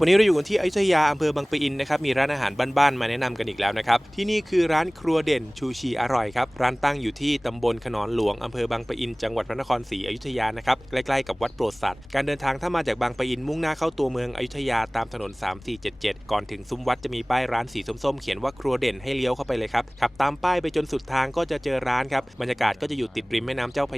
วันนี้เราอยู่กันที่อยุธยาอำเภอบางปะอินนะครับมีร้านอาหารบ้านๆมาแนะนำกันอีกแล้วนะครับที่นี่คือร้านครัวเด่นชูชีอร่อยครับร้านตั้งอยู่ที่ตำบลขนอนหลวงอำเภอบางปะอิน จังหวัดพระนครศรีอยุธยานะครับใกล้ๆกับวัดโปรดสัตว์การเดินทางถ้ามาจากบางปะอินมุ่งหน้าเข้าตัวเมืองอยุธยาตามถนน 3477 ก่อนถึงซุ้มวัดจะมีป้ายร้านสีส้มๆ เขียนว่าครัวเด่นให้เลี้ยวเข้าไปเลยครับขับตามป้ายไปจนสุดทางก็จะเจอร้านครับบรรยากาศก็จะอยู่ติดริมแม่น้ำเจ้าพ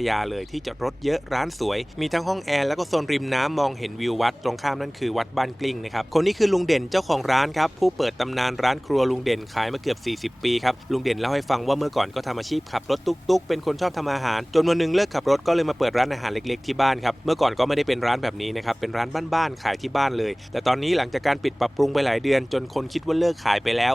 ยาเลยที่จอดรถเยอะร้านสวย มีทั้งห้องแอร์แล้วก็โซนริมน้ำมองเห็นวิววัดตรงข้ามนั่นคือวัดบ้านกลิ้งนะครับ คนนี้คือลุงเด่นเจ้าของร้านครับผู้เปิดตำนานร้านครัวลุงเด่นขายมาเกือบ 40 ปีครับลุงเด่นเล่าให้ฟังว่าเมื่อก่อนก็ทำอาชีพขับรถตุ๊กๆ เป็นคนชอบทำอาหาร จนวันหนึงเลิกขับรถก็เลยมาเปิดร้านอาหารเล็กๆที่บ้านครับเมื่อก่อนก็ไม่ได้เป็นร้านแบบนี้นะครับเป็นร้านบ้านๆขายที่บ้านเลย แต่ตอนนี้หลังจากการปิดปรับปรุงไปหลายเดือน จนคนคิดว่าเลิกขายไปแล้ว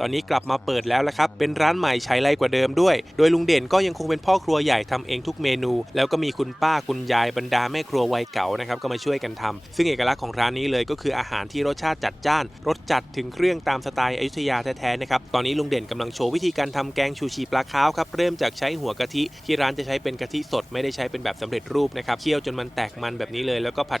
ตอนนี้กลับมาเปิดแล้วละครับเป็นร้านใหม่ใช้ไรกว่าเดิมด้วย โดยลุงเด่นก็ยังคงเป็นพ่อครัวใหญ่ทำเองทุกเมนู แล้วก็มีคุณป้าคุณยายบรรดาแม่ครัววัยเก่านะครับก็มาช่วยกันทำซึ่งเอกลักษณ์ของร้านนี้เลยก็คืออาหารที่รสชาติจัดจ้าน รสจัดถึงเครื่องตามสไตล์อยุธยาแท้ๆนะครับ ตอนนี้ลุงเด่นกำลังโชว์วิธีการทำแกงชูชีปลาคาวครับ เริ่มจากใช้หัวกะทิ ที่ร้านจะใช้เป็นกะทิสดไม่ได้ใช้เป็นแบบสำเร็จรูปนะครับ เคี่ยวจนมันแตกมันแบบนี้เลย แล้วก็ผัด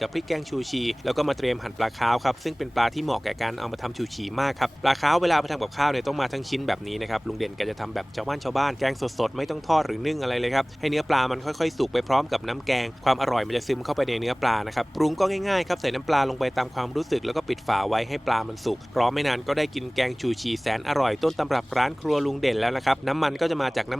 กับพริกแกงชูชี แล้วก็มาเตรียมหั่นปลาคาวครับ ซึ่งเป็นปลาที่เหมาะแก่การเอามาทำชูชีมากครับ ปลาคาวเวลาไปทำกับข้าวเนี่ยต้องมาทั้งชิ้นแบบนี้นะครับ ลุงเด่นแกจะทำแบบชาวบ้านชาวบ้าน แกงสดๆไม่ต้องทอดหรือนึ่งอะไรเลยครับ ให้เนื้อปลามันค่อยๆ สุกไปพร้อมกับน้ำแกง ความอร่อยมันจะซึมเข้าไปในเนื้อปลานะครับ ปรุงก็ง่ายๆครับ ใส่น้ำปลาลงไปตามความรู้สึกแล้วก็ปิดฝาไว้ให้ปลามันสุกรอไม่นานก็ได้กินแกงชูชีแสนอร่อยต้นตำรับร้านครัวลุงเด่นแล้วนะครับ น้ำมันก็จะมาจากน้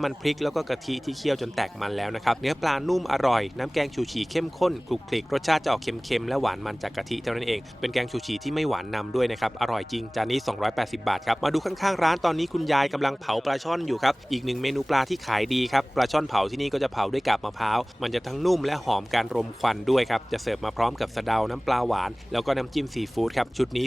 ำมันพริกแล้วก็กะทิที่เคี่ยวจนแตกมันแล้วนะครับ เนื้อปลานุ่มอร่อย น้ำแกงชูชีเข้มข้นคลุกคลิกรสชาติจะออกเค็มๆและหวานมันจากกะทิเท่านั้นเอง เป็นแกงชูชีที่ไม่หวานนำด้วยนะครับ อร่อยจริง จานนี้ 280 บาทครับ มาดูข้างๆ ร้านตอนนี้คุณยายกำลังเผาปลาช่อนอยู่ครับ อีกหนึ่งเมนูปลาที่ขายดีครับ ปลาช่อนเผาที่นี่ก็จะเผาด้วยกาบมะพร้าว มันจะทั้งนุ่มและหอมการรมควันด้วยครับ จะเสิร์ฟมาพร้อมกับสะเดาน้ำปลาหวาน แล้วก็น้ำจิ้มซีฟู้ดครับชุดนี้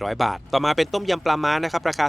400 บาท ต่อมาเป็นต้มยำปลาม้านะครับราคา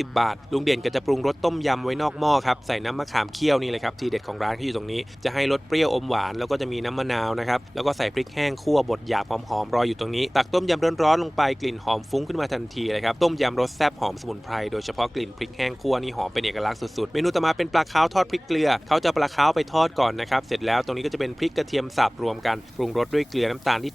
350 บาท ลุงเด่นก็จะปรุงรสต้มยำไว้นอกหม้อครับใส่น้ำมะขามเคี่ยวนี่เลยครับทีเด็ดของร้านที่อยู่ตรงนี้จะให้รสเปรี้ยวอมหวานแล้วก็จะมีน้ำมะนาวนะครับแล้วก็ใส่พริกแห้งคั่วบดหยาบหอมๆรออยู่ตรงนี้ตักต้มยำร้อนๆลงไปกลิ่นหอมฟุ้งขึ้นมาทันทีเลยครับต้มยำรสแซ่บหอมสมุนไพรโดยเฉพาะกลิ่นพริกแห้งคั่วนี่หอมเป็นเอกลักษณ์สุดๆเมนูต่อมาเป็นปลาคาวทอดพริกเกลือเขาจะเอาปลาคาวไปทอดก่อนนะครับเสร็จแล้วตรงนี้ก็จะเป็นพริกกระเทียมสับรวมกันปรุงรสด้วยเกลือน้ำตาลนิด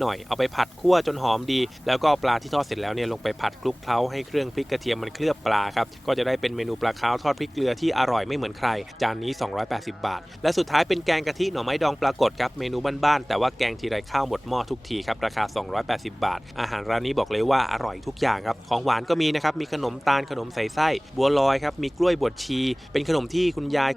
หน่อยเอาไปผัดคั่วจนหอมดี แล้วก็ปลาที่ทอดเสร็จแล้วเนี่ยลงไปผัดคลุกเคล้าให้เครื่องพริกกระเทียมมันเคลือบปลาครับก็จะได้เป็นเมนูปลาคาวทอดพริกเกลือที่อร่อยไม่เหมือนใคร จานนี้ 280 บาท และสุดท้ายเป็นแกงกะทิหน่อไม้ดองปลากดครับเมนูบ้านๆแต่ว่าแกงทีไรข้าวหมดหม้อทุกทีครับราคา 280 บาท อาหารร้านนี้บอกเลยว่าอร่อยทุกอย่างครับของหวานก็มีนะครับมีขนมตาลขนมใส่ไส้บัวลอยครับมีกล้วยบดชี เป็นขนมที่คุณยาย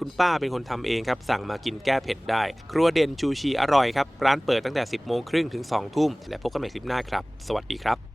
คุณป้าเป็นคนทำเองครับสั่งมากินแก้เผ็ดได้ ครัวเด่นชูชีอร่อยครับร้านเปิดตั้งแต่ 10โมงครึ่งถึง2ทุ่มและพบกันใหม่คลิปหน้าครับ สวัสดีครับ